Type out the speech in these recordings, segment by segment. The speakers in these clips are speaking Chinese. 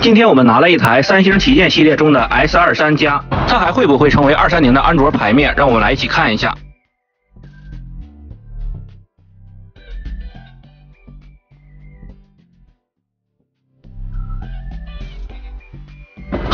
今天我们拿了一台三星旗舰系列中的 S 二三加，它还会不会成为二三零的安卓牌面？让我们来一起看一下。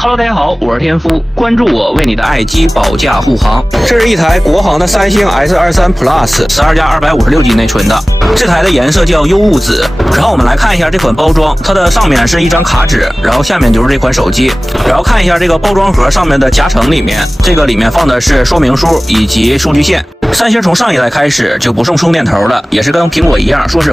Hello，大家好，我是天夫，关注我，为你的爱机保驾护航。这是一台国行的三星 S 二三 Plus，十二加二百五十六 G 内存的。这台的颜色叫幽雾紫。然后我们来看一下这款包装，它的上面是一张卡纸，然后下面就是这款手机。然后看一下这个包装盒上面的夹层里面，这个里面放的是说明书以及数据线。三星从上一代开始就不送充电头了，也是跟苹果一样，说是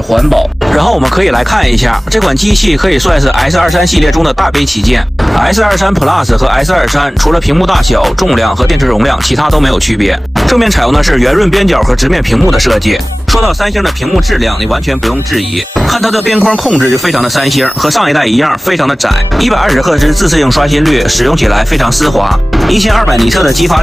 环保。然后我们可以来看一下这款机器，可以算是 S 二三系列中的大杯旗舰。S 二三 Plus 和 S 二三除了屏幕大小、重量和电池容量，其他都没有区别。正面采用的是圆润边角和直面屏幕的设计。说到三星的屏幕质量，你完全不用质疑，看它的边框控制就非常的三星，和上一代一样，非常的窄，一百二十赫兹自适应刷新率，使用起来非常丝滑。一千二百尼特的激发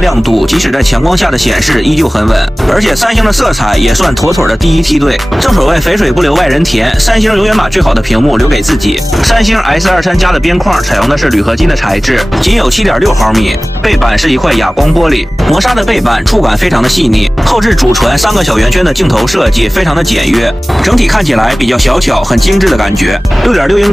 亮度，即使在强光下的显示依旧很稳，而且三星的色彩也算妥妥的第一梯队。正所谓肥水不流外人田，三星永远把最好的屏幕留给自己。三星 S 二三加的边框采用的是铝合金的材质，仅有七点六毫米，背板是一块哑光玻璃，磨砂的背板触感非常的细腻。后置主传三个小圆圈的镜头设计非常的简约，整体看起来比较小巧，很精致的感觉。六点六英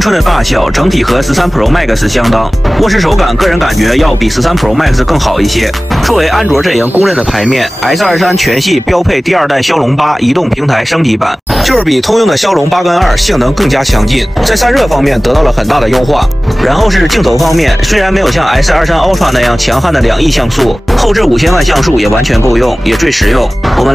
寸的大小，整体和十三 Pro Max 相当。握持手感，个人感觉要比十三 Pro Max。更好一些。作为安卓阵营公认的牌面，S 二三全系标配第二代骁龙八移动平台升级版，就是比通用的骁龙八跟二性能更加强劲，在散热方面得到了很大的优化。然后是镜头方面，虽然没有像 S 二三 Ultra 那样强悍的两亿像素，后置五千万像素也完全够用，也最实用。我们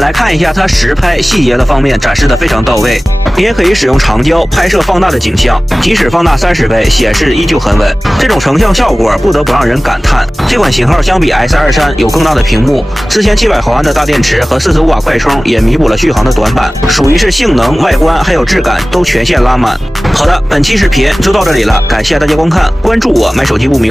来看一下它实拍细节的方面展示的非常到位，你也可以使用长焦拍摄放大的景象，即使放大三十倍，显示依旧很稳。这种成像效果不得不让人感叹，这款型号相比 S 二三有更大的屏幕，四千七百毫安的大电池和四十五瓦快充也弥补了续航的短板，属于是性能能、外观还有质感都全线拉满。好的，本期视频就到这里了，感谢大家观看，关注我，买手机不迷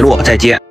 路，再见。